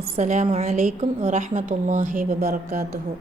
അസ്സലാമു അലൈക്കും വറഹമത്തല്ലാഹി വബർക്കാത്തുഹു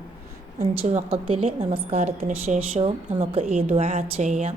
അഞ്ച് വക്കത്തിലെ നമസ്കാരത്തിന് ശേഷവും നമുക്ക് ഈ ദുആ ചെയ്യാം.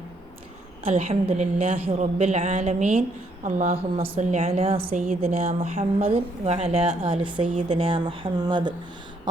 അൽഹംദുലില്ലാഹി റബ്ബിൽ ആലമീൻ. അള്ളാഹുമ്മ സല്ലി അലാ സയ്യിദിന മുഹമ്മദ് വഅല ആലി സയ്യിദിന മുഹമ്മദ്.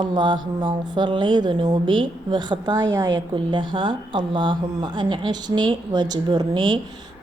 അള്ളാഹുമ്മ ഉഫർലി ദുനൂബി വഹത്തായായ കുല്ലഹ. അള്ളാഹുമ്മ അൻഅഷ്നി വജ്ബുർനി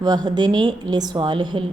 വഹ്ദിനി ലി സ്വാലിഹിൽ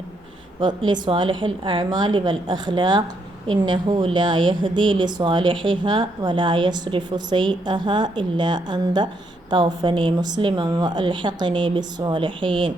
ലി സ്വാലിഹിൽ അമാലി വൽ അഖ്ലാഖ്. إنه لا يهدي لصالحها ولا يصرف سيئها إلا أنت. توفني مسلما وألحقني بالصالحين.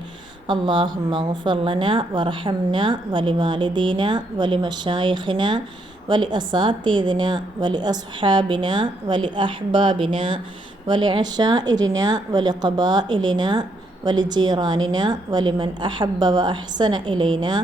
اللهم اغفر لنا وارحمنا ولوالدينا ولمشايخنا ولأساتذنا ولأصحابنا ولأحبابنا ولعشائرنا ولقبائلنا ولجيراننا ولمن أحب وأحسن إلينا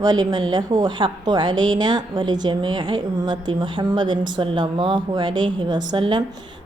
ولمن له حق علينا ولجميع أمة محمد صلى الله عليه وسلم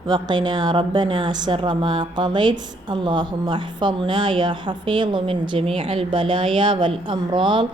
وقنا ربنا شر ما قضيت اللهم احفظنا يا حفيظ من جميع البلايا والأمراض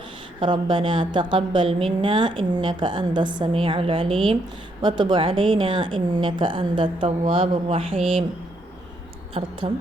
ربنا تقبل منا إنك أنت السميع العليم وتب علينا إنك أنت التواب الرحيم അർത്ഥം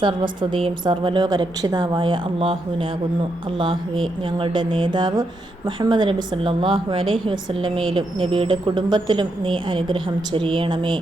സർവസ്തുതിയും സർവലോകരക്ഷിതാവായ അള്ളാഹുവിനാകുന്നു. അള്ളാഹുവെ ഞങ്ങളുടെ നേതാവ് മുഹമ്മദ് നബി സല്ലാഹു അലഹി വസ്ല്ലമയിലും നബിയുടെ കുടുംബത്തിലും നീ അനുഗ്രഹം ചൊരിയണമേ.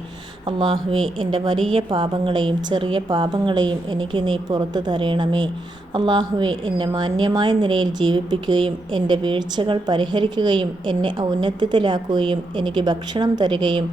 അള്ളാഹുവെ എന്റെ വലിയ പാപങ്ങളെയും ചെറിയ പാപങ്ങളെയും എനിക്ക് നീ പുറത്തു തരയണമേ അള്ളാഹുവെ എന്നെ മാന്യമായ നിലയിൽ ജീവിപ്പിക്കുകയും എന്റെ വീഴ്ചകൾ പരിഹരിക്കുകയും എന്നെ ഔന്നത്യത്തിലാക്കുകയും എനിക്ക് ഭക്ഷണം തരികയും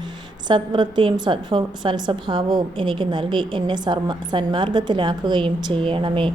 സദ്വൃത്തിയും സത്ഭ സൽസ്വഭാവവും എനിക്ക് നൽകി എന്നെ സർമ്മ സന്മാർഗത്തിലാക്കുകയും ചെയ്യണമേ.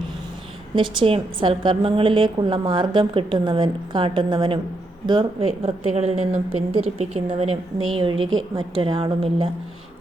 നിശ്ചയം സൽക്കർമ്മങ്ങളിലേക്കുള്ള മാർഗം കിട്ടുന്നവൻ കാട്ടുന്നവനും ദുർവൃത്തികളിൽ നിന്നും പിന്തിരിപ്പിക്കുന്നവനും നീ ഒഴികെ മറ്റൊരാളുമില്ല.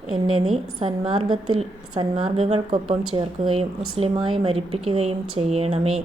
എന്നെ നീ സന്മാർഗത്തിൽ സന്മാർഗങ്ങൾക്കൊപ്പം ചേർക്കുകയും മുസ്ലിമായി മരിപ്പിക്കുകയും ചെയ്യണമേ.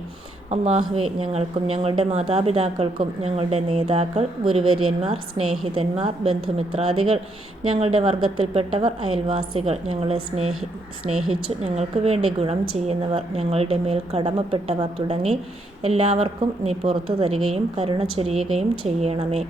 അള്ളാഹുവെ ഞങ്ങൾക്കും ഞങ്ങളുടെ മാതാപിതാക്കൾക്കും ഞങ്ങളുടെ നേതാക്കൾ ഗുരുവര്യന്മാർ സ്നേഹിതന്മാർ ബന്ധുമിത്രാദികൾ ഞങ്ങളുടെ വർഗത്തിൽപ്പെട്ടവർ അയൽവാസികൾ ഞങ്ങളെ സ്നേഹി സ്നേഹിച്ചു ഞങ്ങൾക്ക് വേണ്ടി ഗുണം ചെയ്യുന്നവർ ഞങ്ങളുടെ മേൽ കടമപ്പെട്ടവർ തുടങ്ങി എല്ലാവർക്കും നീ പുറത്തു തരികയും കരുണ ചൊരിയുകയും ചെയ്യണമേ.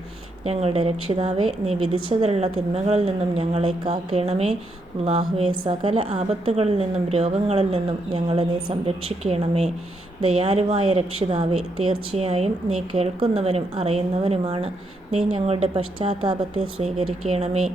ഞങ്ങളുടെ രക്ഷിതാവെ നീ വിധിച്ചതിലുള്ള തിന്മകളിൽ നിന്നും ഞങ്ങളെ കാക്കണമേ. അള്ളാഹുവെ സകല ആപത്തുകളിൽ നിന്നും രോഗങ്ങളിൽ നിന്നും ഞങ്ങളെ നീ സംരക്ഷിക്കണമേ. ദയാലുവായ രക്ഷിതാവെ തീർച്ചയായും നീ കേൾക്കുന്നവനും അറിയുന്നവനുമാണ് നീ ഞങ്ങളുടെ പശ്ചാത്താപത്തെ സ്വീകരിക്കണമേ.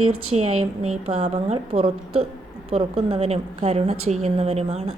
തീർച്ചയായും നീ പാപങ്ങൾ പുറത്തു പുറക്കുന്നവനും കരുണ ചെയ്യുന്നവനുമാണ്.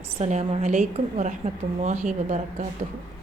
അസ്സലാമു അലൈക്കും വറഹമത്തല്ലാഹി വബർക്കാത്തുഹു